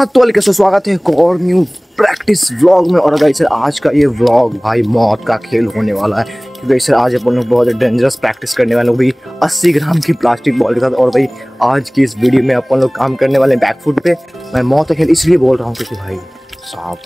हाँ तो कैसे स्वागत है और न्यू प्रैक्टिस व्लॉग में। और गाइस आज का ये व्लॉग भाई मौत का खेल होने वाला है। क्योंकि सर आज अपन लोग बहुत डेंजरस प्रैक्टिस करने वाले भाई 80 ग्राम की प्लास्टिक बॉल के साथ। और भाई, आज की इस वीडियो में अपन लोग काम करने वाले हैं बैकफुट पे। मैं मौत का खेल इसलिए बोल रहा हूँ क्योंकि भाई, साहब,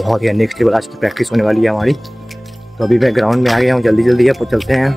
बहुत ही नेक्स्ट लेवल आज की प्रैक्टिस होने वाली है हमारी। तो अभी मैं ग्राउंड में आ गया हूँ। जल्दी जल्दी अब चलते हैं।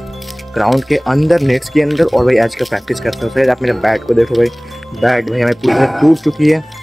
ग्राउंड के अंदर नेट्स के अंदर। और भाई, आज का प्रैक्टिस करते हो। सर आप मेरे बैट को देखो भाई। बैट भाई, हमें पूरी टूट चुकी है।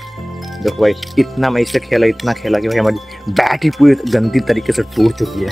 देखो भाई इतना मैं इससे खेला, इतना खेला कि भाई हमारी बैट ही पूरी गंदी तरीके से टूट चुकी है।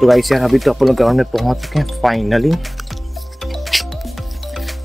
तो भाई यार अभी तो अपन लोग ग्राउंड में पहुँच चुके हैं फाइनली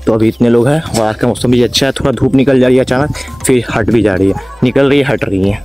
तो अभी इतने लोग हैं, और आज का मौसम भी अच्छा है, थोड़ा धूप निकल जा रही है अचानक, फिर हट भी जा रही है। निकल रही है, हट रही है।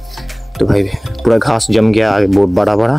तो भाई, पूरा घास जम गया बहुत बड़ा बड़ा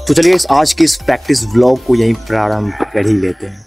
तो चलिए आज की इस प्रैक्टिस व्लॉग को यहीं प्रारंभ कर ही लेते हैं।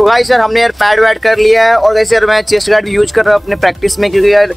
तो गाइस सर, हमने यार पैड वैड कर लिया है और गाइस यार मैं चेस्ट गार्ड भी यूज़ कर रहा हूँ अपने प्रैक्टिस में क्योंकि यार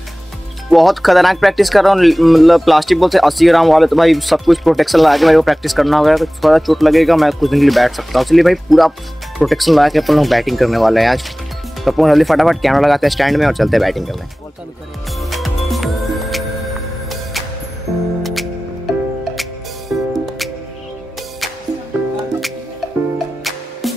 बहुत खतरनाक प्रैक्टिस कर रहा हूँ मतलब प्लास्टिक बॉल से अस्सी ग्राम वाले तो भाई सब कुछ प्रोटेक्शन लगा के मेरे को प्रैक्टिस करना होगा। तो थोड़ा चोट लगेगा, मैं कुछ दिन के लिए बैठ सकता हूँ। इसलिए भाई पूरा प्रोटेक्शन लगा के अपन लोग बैटिंग करने वाले हैं आज। तो अपन जल्दी फटाफट कैमरा लगाते हैं स्टैंड में और चलते हैं बैटिंग करने।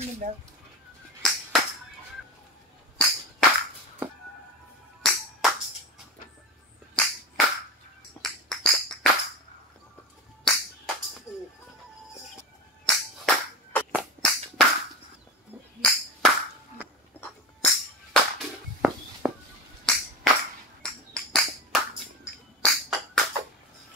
टाइम मिला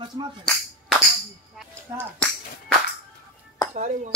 पचमा थे सारे वो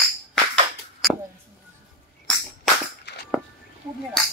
कूदने रहा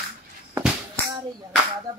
अरे यार ज़्यादा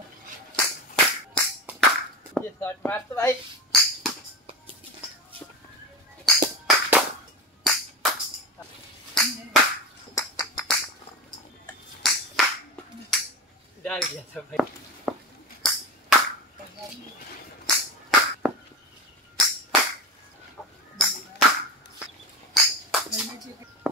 ये शॉट मार तो भाई। डाल दिया था भाई।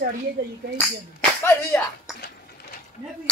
चढ़िए जाइए कहीं मैं भी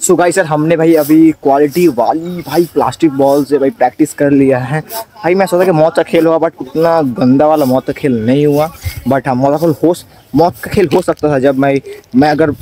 से गाइस सर हमने भाई अभी क्वालिटी वाली भाई प्लास्टिक बॉल से भाई प्रैक्टिस कर लिया है। भाई, मैं सोचा कि मौत का खेल हुआ बट उतना गंदा वाला मौत का खेल नहीं हुआ। बट हाँ मौत का हो मौत का खेल हो सकता था जब मैं मैं अगर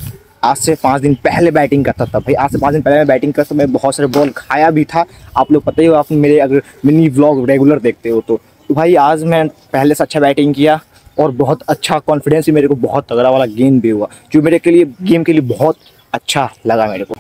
आज से पाँच दिन पहले बैटिंग करता था। भाई, आज से पाँच दिन पहले मैं बैटिंग करता मैं बहुत सारे बॉल खाया भी था। आप लोग पता ही हो, आप मेरे अगर मिनी व्लॉग रेगुलर देखते हो तो भाई, आज मैं पहले से अच्छा बैटिंग किया और बहुत अच्छा कॉन्फिडेंस भी मेरे को बहुत तगड़ा वाला गेम भी हुआ, जो मेरे के लिए गेम के लिए बहुत अच्छा लगा मेरे को।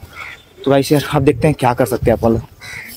तो भाई सर अब देखते हैं क्या कर सकते हैं अपन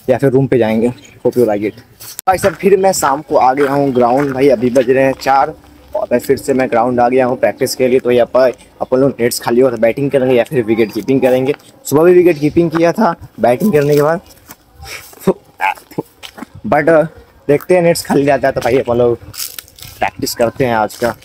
या फिर रूम पे जाएँगे। होप यू लाइक इट भाई सर फिर मैं शाम को आ गया हूँ ग्राउंड भाई अभी बज रहे हैं चार, और मैं फिर से मैं ग्राउंड आ गया हूँ प्रैक्टिस के लिए। तो यहाँ पर अपन लोग नेट्स खाली हुआ बैटिंग करेंगे या फिर विकेट कीपिंग करेंगे। सुबह भी विकेट कीपिंग किया था बैटिंग करने के बाद। बट देखते हैं नेट्स खाली रहता है तो भाई अपन लोग प्रैक्टिस करते हैं आज का।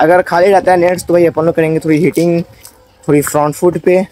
अगर खाली रहता है नेट्स तो भाई अपन लोग करेंगे थोड़ी हिटिंग थोड़ी फ्रंट फुट पे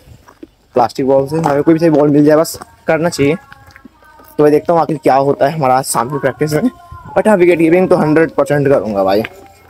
प्लास्टिक बॉल से। हमें कोई भी सही बॉल मिल जाए, बस करना चाहिए। तो मैं देखता हूँ आखिर क्या होता है हमारा शाम की प्रैक्टिस में। बट हाँ विकेट कीपिंग तो हंड्रेड परसेंट करूँगा भाई।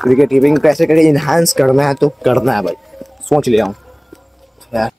विकेट कीपिंग कैसे करके इन्हांस करना है तो करना है भाई। सोच लिया हूँ यार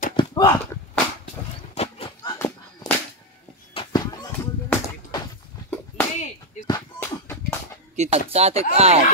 कितना सात एक आठ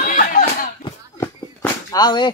आओ ए।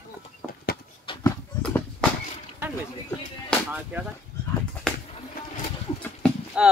आ,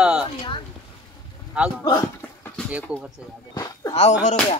आओ एक ओवर से ज़्यादा आओ ओवर हो गया।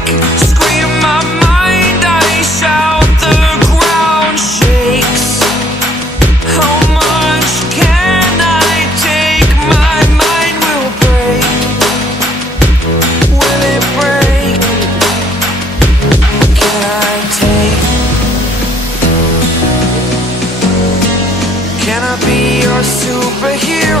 Superhero.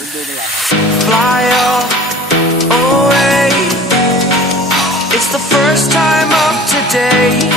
Fly away. It's the first time of today.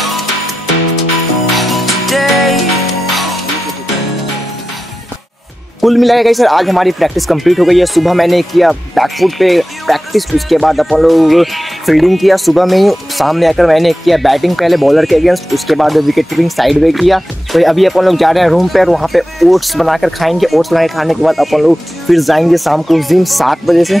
कुल मिलाया गई सर, आज हमारी प्रैक्टिस कंप्लीट हो गई है सुबह मैंने किया बैकफुट पे प्रैक्टिस उसके बाद अपन लोग फील्डिंग किया सुबह में ही सामने आकर मैंने किया बैटिंग पहले बॉलर के अगेंस्ट उसके बाद विकेट कीपिंग साइड वे किया। तो अभी अपन लोग जा रहे हैं रूम पे और वहाँ पे ओट्स बनाकर खाएँगे। ओट्स बना के खाने के बाद अपन लोग फिर जाएँगे शाम को जिम सात बजे से।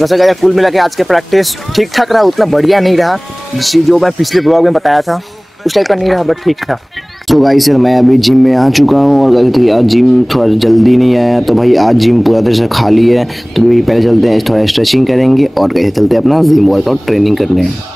वैसे क्या कुल मिला के आज के प्रैक्टिस ठीक ठाक रहा उतना बढ़िया नहीं रहा जो मैं पिछले ब्लॉग में बताया था उस टाइप का नहीं रहा बट ठीक था। तो गाइस सर मैं अभी जिम में आ चुका हूँ और देखिए आज जिम थोड़ा जल्दी नहीं आया तो भाई आज जिम पूरा तरह से खाली है तो भाई पहले चलते हैं थोड़ा स्ट्रेचिंग करेंगे और कैसे चलते हैं अपना जिम वर्कआउट ट्रेनिंग करने। Yeah,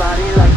body like